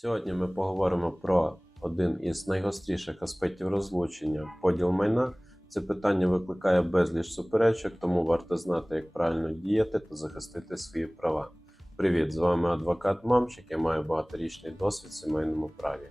Сьогодні ми поговоримо про один із найгостріших аспектів розлучення поділ майна. Це питання викликає безліч суперечок, тому варто знати, як правильно діяти та захистити свої права. Привіт, з вами адвокат Мамчик, я маю багаторічний досвід в сімейному праві.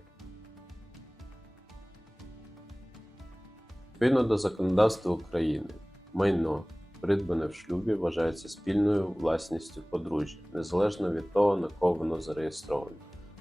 Відповідно до законодавства України, майно, придбане в шлюбі, вважається спільною власністю подружжя, незалежно від того, на кого воно зареєстроване.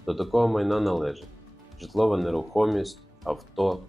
До такого майна належить житлова нерухомість, авто,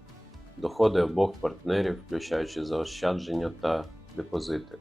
доходи обох партнерів, включаючи заощадження та депозити,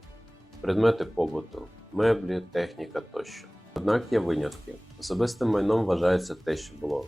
предмети побуту, меблі, техніка тощо. Однак є винятки. Особистим майном вважається те, що було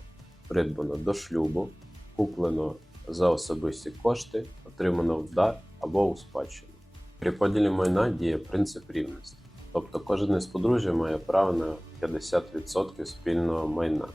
придбано до шлюбу, куплено за особисті кошти, отримано в дар або у спадщину. При поділі майна діє принцип рівності. Тобто кожен із подружжя має право на 50% спільного майна.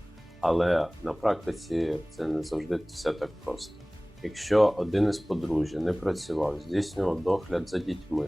Але на практиці це не завжди все так просто. Якщо один із подружжя не працював, здійснював догляд за дітьми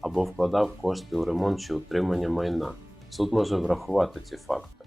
або вкладав кошти у ремонт чи утримання майна, суд може врахувати ці факти.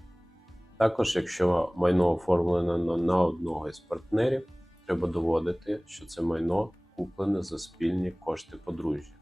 Також, якщо майно оформлено на- одного із партнерів, треба доводити, що це майно куплене за спільні кошти подружжя.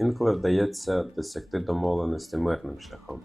Інколи вдається досягти домовленості мирним шляхом,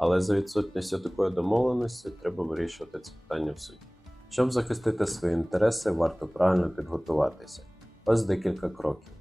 але за відсутністю такої домовленості треба вирішувати це питання в суді. Щоб захистити свої інтереси, варто правильно підготуватися. Ось декілька кроків.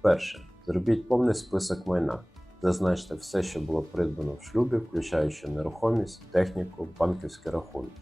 Перше. Зробіть повний список майна. Зазначте все, що було придбано в шлюбі, включаючи нерухомість, техніку, банківські рахунки.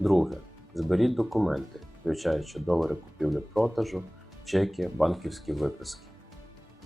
Друге. Зберіть документи, включаючи договори купівлі-продажу, чеки, банківські виписки.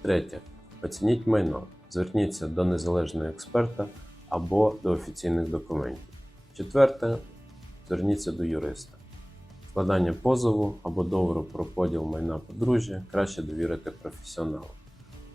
Третє. Оцініть майно. Зверніться до незалежного експерта або до офіційних документів. Четверте. Зверніться до юриста. Складання позову або договору про поділ майна подружжя краще довірити професіоналу.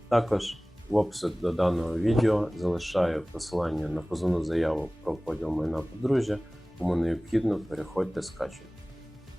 Також в описі до даного відео залишаю посилання на позовну заяву про поділ майна подружжя, кому необхідно, переходьте, скачуйте.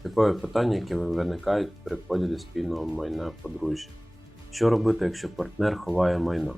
Такові питання, які виникають при поділі спільного майна подружжя. Що робити, якщо партнер ховає майно?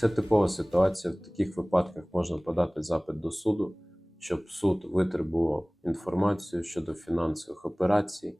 Це типова ситуація. В таких випадках можна подати запит до суду, щоб суд витребував інформацію щодо фінансових операцій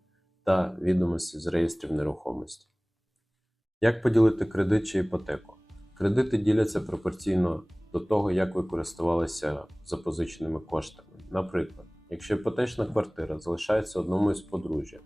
та відомості з реєстрів нерухомості. Як поділити кредит чи іпотеку? Кредити діляться пропорційно до того, як ви користувалися запозиченими коштами. Наприклад, якщо іпотечна квартира залишається одному із подружжя,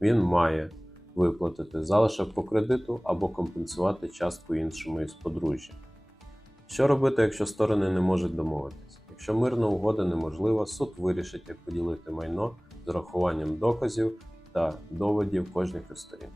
він має виплатити залишок по кредиту або компенсувати частку іншому із подружжя. Що робити, якщо сторони не можуть домовитися? Якщо мирна угода неможлива, суд вирішить, як поділити майно з урахуванням доказів та доводів кожних із сторін.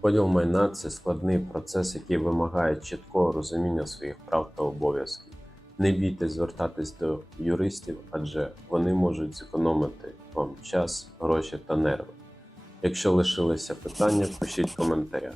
Поділ майна це складний процес, який вимагає чіткого розуміння своїх прав та обов'язків. Не бійтесь звертатись до юристів, адже вони можуть зекономити вам час, гроші та нерви. Якщо лишилися питання, пишіть в коментарях.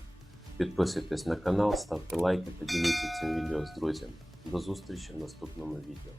Підписуйтесь на канал, ставте лайки та діліться цим відео з друзями. До зустрічі в наступному відео.